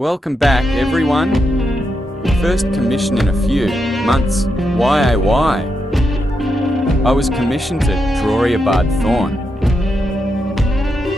Welcome back, everyone. First commission in a few months. Why, oh, why? I was commissioned to Droriabard Thorn.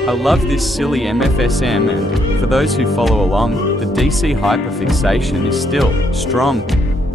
I love this silly MFSM, and for those who follow along, the DC hyperfixation is still strong.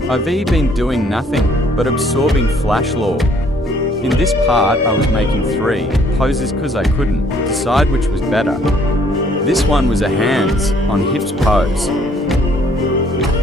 I've been doing nothing but absorbing flash lore. In this part, I was making three poses because I couldn't decide which was better. This one was a hands on hips pose.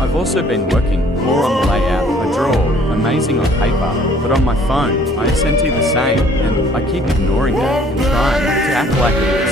I've also been working more on the layout. I draw amazing on paper, but on my phone, I SNT the same, and I keep ignoring that and trying to act like it is.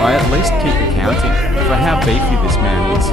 I at least keep accounting for how beefy this man is.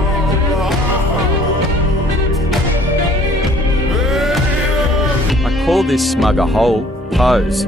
I call this smug a hole pose.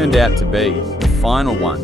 Turned out to be the final one.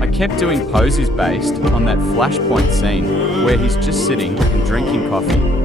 I kept doing poses based on that flashpoint scene where he's just sitting and drinking coffee.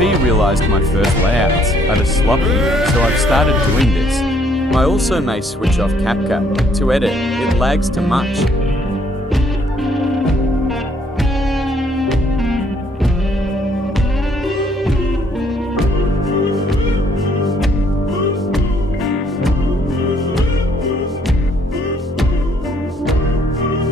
Realised my first layouts are sloppy, so I've started doing this. I also may switch off CapCut to edit, it lags too much.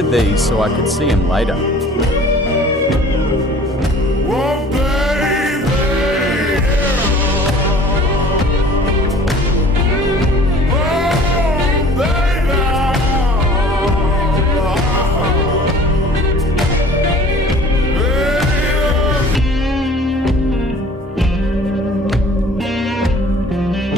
I yellowed these so I could see them later.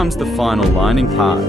Comes the final lining part.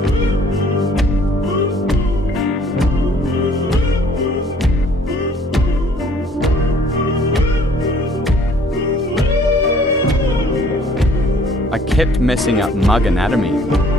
I kept messing up mug anatomy.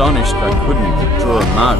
Astonished I couldn't draw a mug.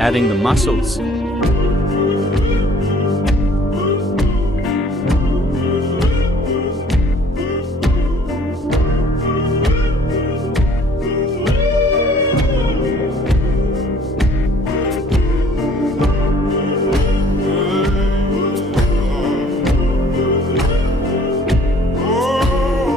Adding the muscles.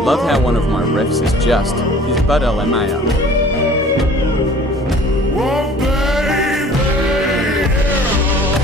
Love how one of my refs is just his Bud LMAO.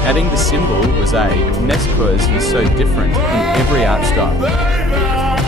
Adding the symbol was a because he's so different in every art style.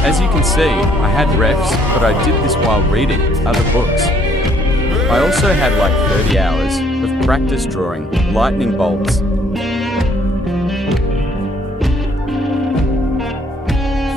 As you can see, I had refs, but I did this while reading other books. I also had like 30 hours of practice drawing lightning bolts.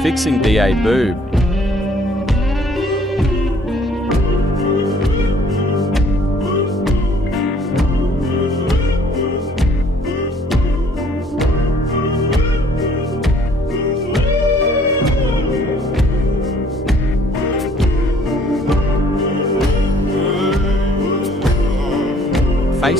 Fixing DA boob.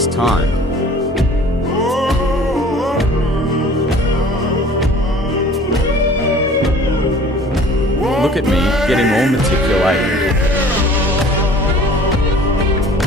FaceTime. Look at me, getting all meticulated.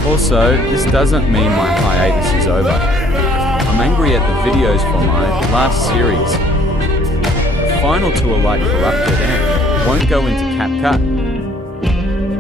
Also, this doesn't mean my hiatus is over. I'm angry at the videos for my last series. The final two are like corrupted and won't go into CapCut.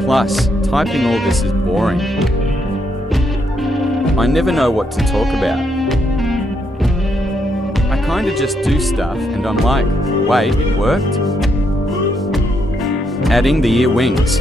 Plus, typing all this is boring. I never know what to talk about. I kinda just do stuff and I'm like, wait, it worked? Adding the ear wings.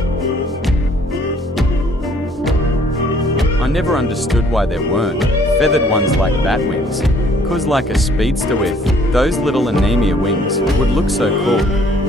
I never understood why there weren't feathered ones like bat wings, cause like a speedster with those little anemia wings would look so cool.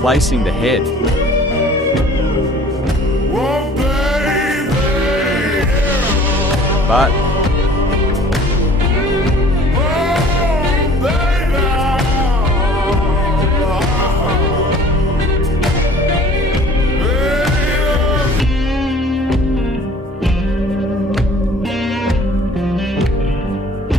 Placing the head. But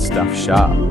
stuff sharp.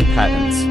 Patterns.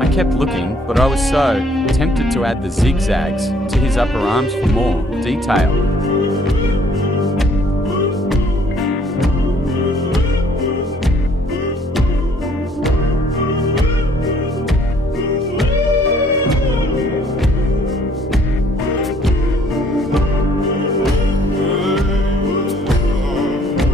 I kept looking, but I was so tempted to add the zigzags to his upper arms for more detail.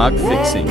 Mug fixing.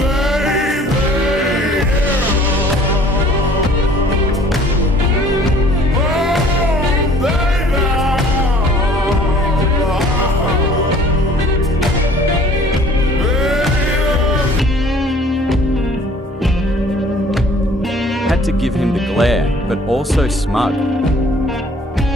Had to give him the glare, but also smug.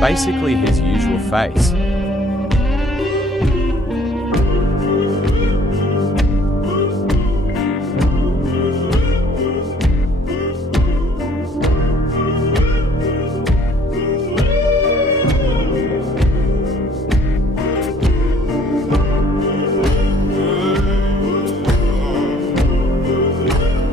Basically his usual face.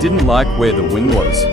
Didn't like where the wing was.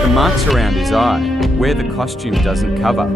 The marks around his eye, where the costume doesn't cover.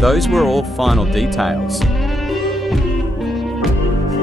Those were all final details.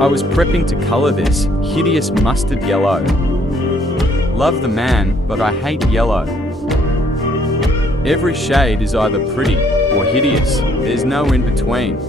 I was prepping to colour this hideous mustard yellow. Love the man, but I hate yellow. Every shade is either pretty or hideous, there's no in between.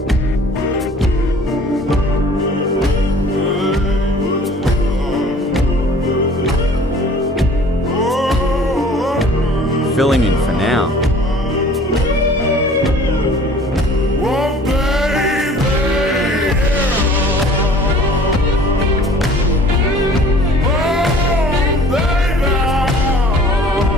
Filling in for now.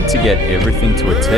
wanted to get everything to a T.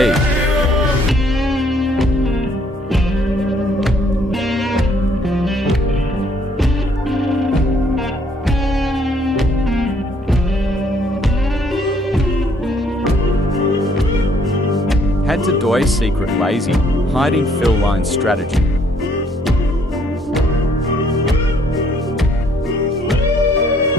Had to Doy's secret lazy, hiding fill line strategy.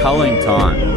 Culling time.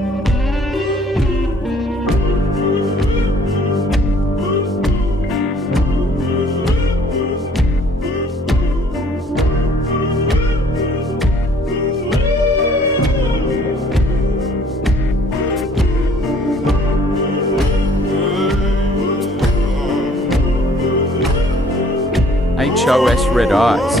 Red Eyes.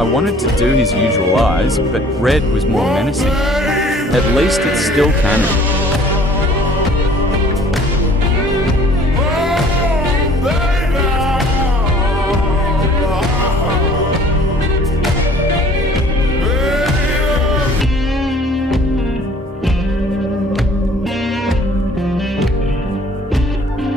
I wanted to do his usual eyes, but red was more menacing. At least it's still canon.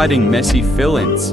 Hiding messy fill-ins.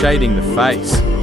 Shading the face.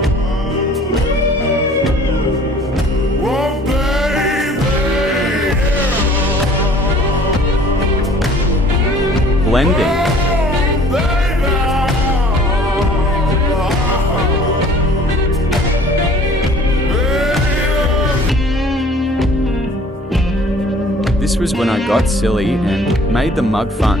Silly and made the mug fun.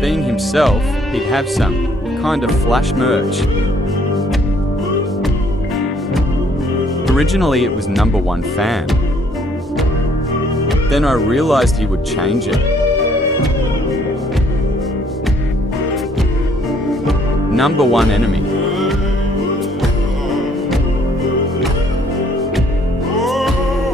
Being himself, he'd have some kind of flash merch. Originally, it was number one fan. Then I realized he would change it. Number one enemy.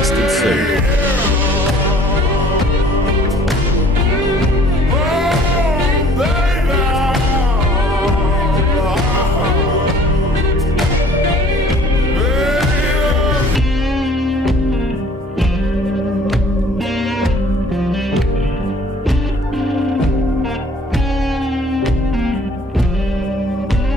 Mustard suit.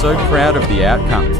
So proud of the outcome.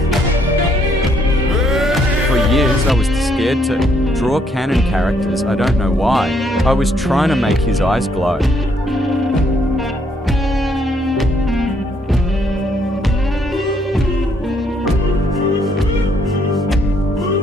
For years, I was scared to draw canon characters, I don't know why. I was trying to make his eyes glow.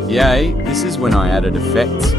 Yay, this is when I added effects.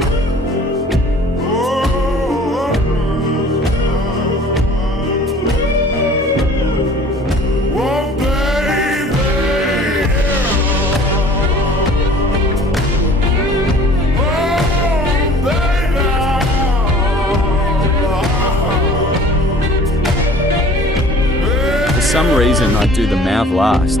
Some reason I do the mouth last.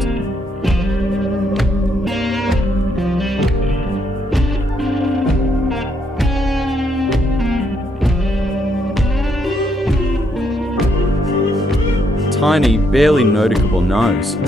Tiny, barely noticeable nose.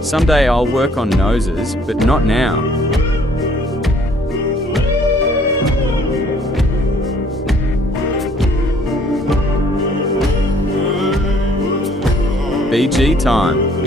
Someday I'll work on noses, but not now. BG time.